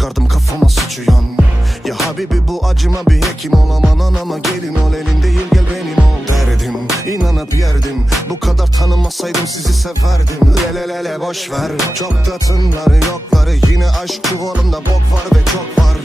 çıkardım kafama sıçıyan Ya Habibi bu acıma bir hekim ol aman anama gelin ol elin değil gel benim ol. Derdim inanıp yerdim. Bu kadar tanımasaydım sizi severdim. Lele lele boş ver. Çok da tınları yokları. Yine aşk çuvalımda bok var ve çok var.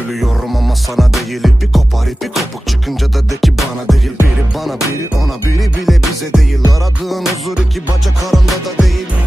Ölüyorum ama sana değil. İpi kopar ipi kopuk. Çıkınca da de ki bana değil. Biri bana biri ona biri bile bize değil. Aradığın huzur iki bacak aranda da değil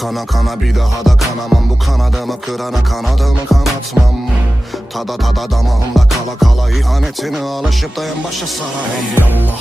Kana kana bir daha da kanamam. Bu kanadımı kırana kanadımı kanatmam. Tada tada damağımda kala kala ihanetine alışıp da en başa sararım. Ey Allah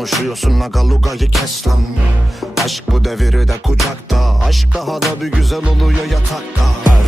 konuşuyorsun? Nagalugayı kes lan. Aşk bu devirde kucakta. Aşk daha da bir güzel oluyor yatakta. Her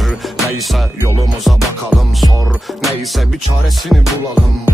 neyse yolumuza bakalım. Sor neyse bir çaresini bulalım